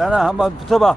나나 한번 붙어봐.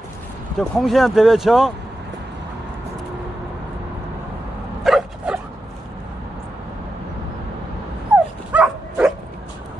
저 콩씨한테 외쳐.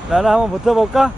나나 한번 붙어볼까?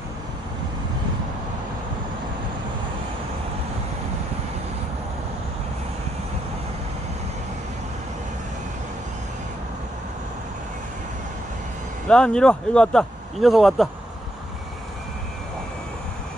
난 이리 와, 여기 왔다. 이 녀석 왔다.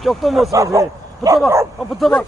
쪽도 못 쓰면서 붙어봐, 어, 붙어봐.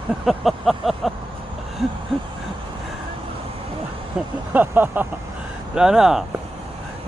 나나,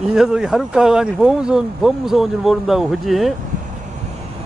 이 녀석이 하루가 가니 뭐 무서운, 뭐 무서운 줄 모른다고, 그지?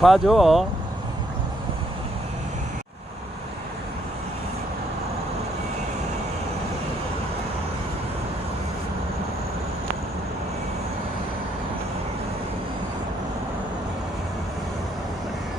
봐줘.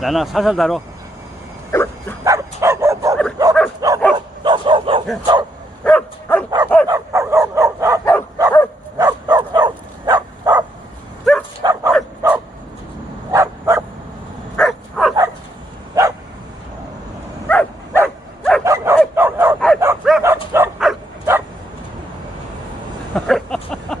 나나 살살 다뤄.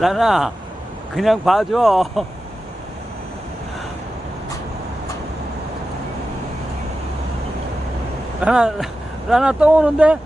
だな 그냥 봐줘. 라나 라나 또 오는데?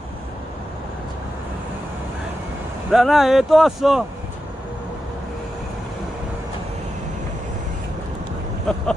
라나 얘 또 왔어.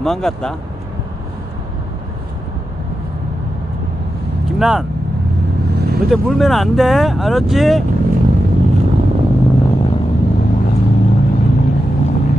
도망갔다. 김난, 그때 물면 안 돼. 알았지?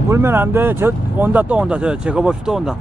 물면 안 돼. 저 온다 또 온다. 저 제거 없이 또 온다.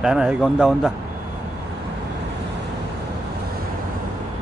라나 여기 온다 온다.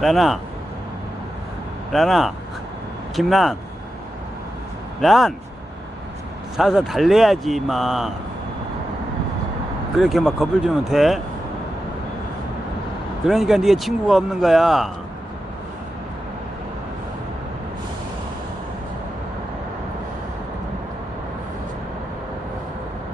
라나, 라나, 김란, 란, 사서 달래야지 마. 그렇게 막 겁을 주면 돼. 그러니까 네가 친구가 없는 거야.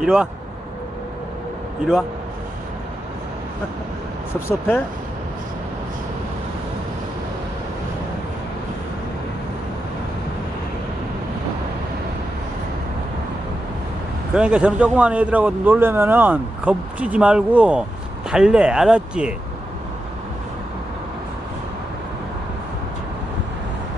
이리 와. 이리 와. 섭섭해? 그러니까 저는 조그만 애들하고 놀려면은 겁주지 말고 달래 알았지?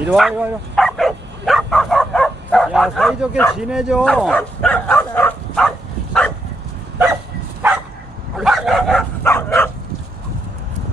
이리 와, 이리 와, 이리 와. 야, 사이좋게 지내죠.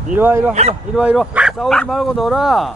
이리 와, 이리 와, 이리 와, 이리 와, 이리 와. 싸우지 말고 놀아.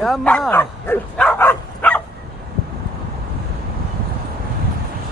야, 마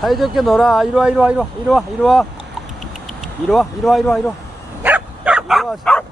사이좋게 놀아. 이리 와, 이리 와, 이리 와, 이리 와, 이리 와. 이리 와, 이리 와, 이리 와. 이리 와. 이리 와.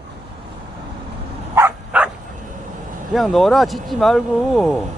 그냥 놀아 짖지 말고.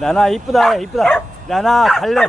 나나 이쁘다 이쁘다. 나나 달래.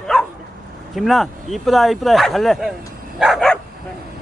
김란 이쁘다 이쁘다. 달래.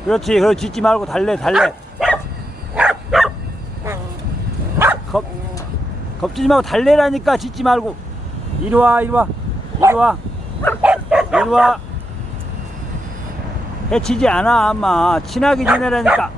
그렇지 그렇지 짖지 말고 달래 달래. 겁 겁주지 말고 달래라니까 짖지 말고. 이리 와 이리 와. 이리 와. 이리 와 해치지 않아 엄마. 친하게 지내라니까.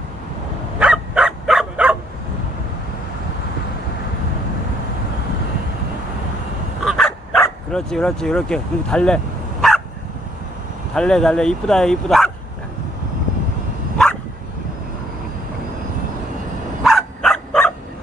그렇지 그렇지. 그렇게 달래. 달래 달래. 이쁘다 이쁘다.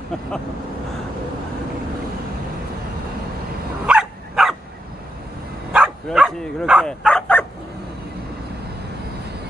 그렇지 그렇게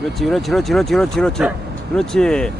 그렇지 그렇지 그렇지 그렇지 그렇지 그렇지. 그렇지.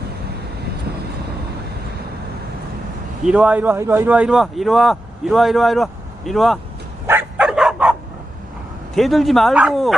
이리 와 이리 와 이리 와 이리 와 이리 와 이리 와 이리 와 이리 와 이리 와 이리 와. 대들지 말고.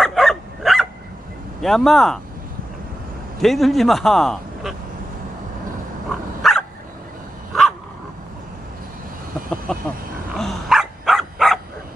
야 엄마. 대들지 마.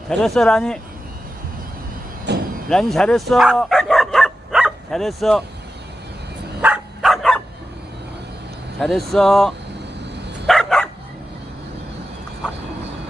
잘했어 라니. 라니 잘했어 잘했어. 잘했어.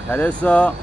잘했어.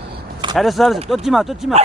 잘했어. 잘했어. 쫓지 마 쫓지 마.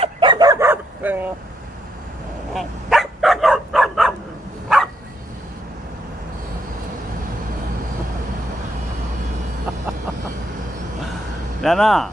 라나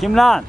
김란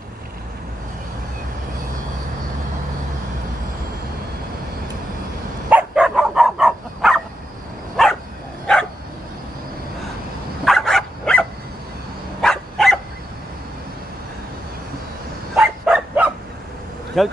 저,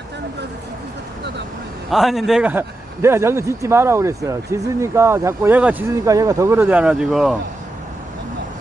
아니 내가 내가 절로 짖지 마라 그랬어 짖으니까 자꾸 얘가 짖으니까 얘가 더 그러잖아 지금.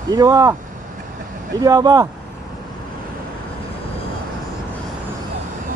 이리 와. 이리 와봐.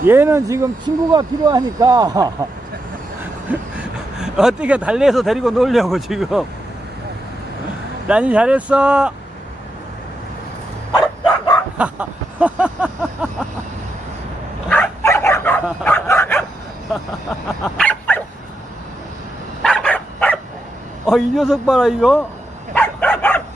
얘는 지금 친구가 필요하니까 어떻게 달래서 데리고 놀려고 지금. 난이 잘했어 어, 이 녀석 봐라, 이거.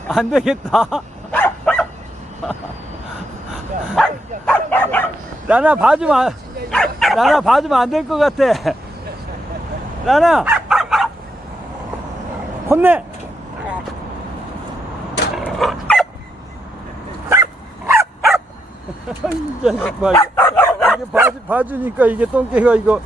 안 되겠다. 나나 봐주면, 안- 나나 봐주면 안 될 것 같아. 나나! 혼내! 이 자식 봐. 이게 봐주, 봐주니까 이게 똥개가 이거.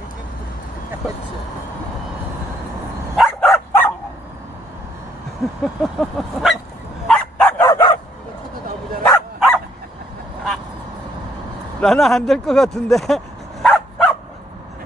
나는 안 될 것 같은데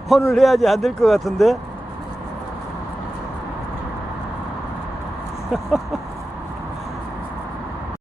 혼을 내야지 안 될 것 같은데